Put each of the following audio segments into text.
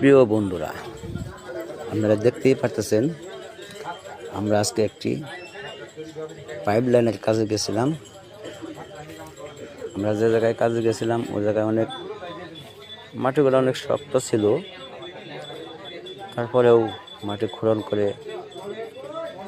প্রিয় বন্ধুরা, আপনারা দেখতেই পারতেছেন, আমরা আজকে একটি পাইপ লাইনের কাজে গেছিলাম। আমরা যে জায়গায় কাজে গেছিলাম, ওই জায়গায় অনেক, মাটিগুলো অনেক শক্ত ছিল। তারপরেও মাটি খনন করে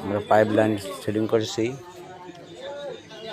আমরা পাইপ লাইন সেটিং করেছি।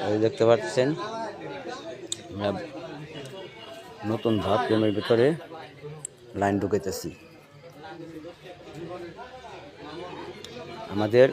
ওই দেখতে পাচ্ছেন, আমরা নতুন প্রেমের ভিতরে লাইন ঢুকাইতেছি। আমাদের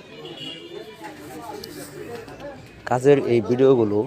কাজের এই ভিডিওগুলো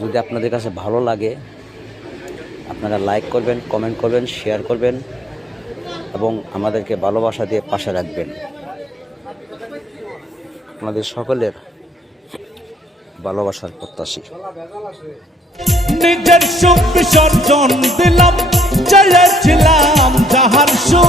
যদি আপনাদের কাছে ভালো লাগে, আপনারা লাইক করবেন, কমেন্ট করবেন, শেয়ার করবেন এবং আমাদেরকে ভালোবাসা দিয়ে পাশে রাখবেন। আপনাদের সকলের ভালোবাসার প্রত্যাশী। নিজের সুখ বিসর্জন দিলাম, চেয়েছিলাম যাহার সুখ।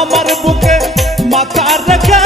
আমার বুকে মাথা রেখে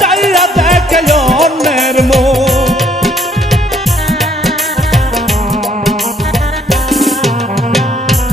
চাইয়া দেখে অন্যের মুখ।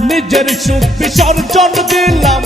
নিজের সুখ বিসর্জন দিলাম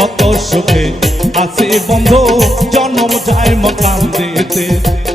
কত সুখে আছে বন্ধু, জন্ম যায় মকান দিতে।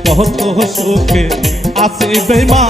কত সুখে আছে বেমা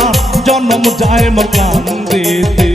জন্ম যায় মকান দিতে।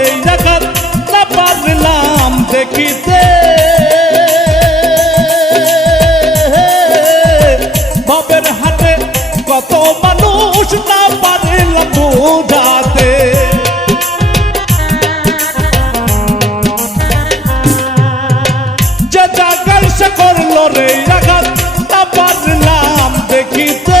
সে করল রে আঘাত না পারলাম দেখিতে।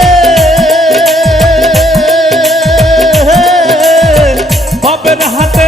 বাবের হাতে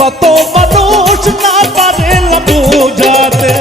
কত মানুষ না পারলাম বুঝাতে,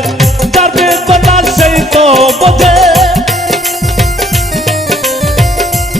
যার বেদনা সেই তো বোঝে।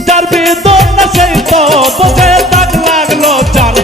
যার বেদনা সেই তো বোঝে দাগ লাগল যার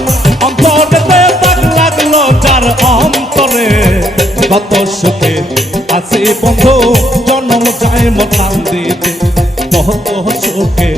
অন্তরে দাগ লাগল যার অন্তরে। কত সুখে আসি বন্ধু জন্ম যায় মতান দিতে বহুত সুখে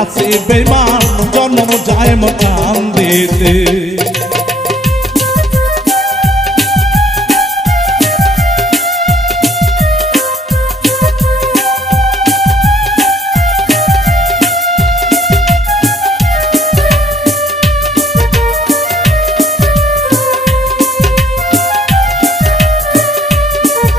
আছে বেমান জন্ম যায় মতান দিতে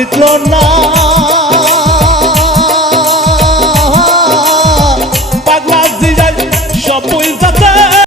জিতল না।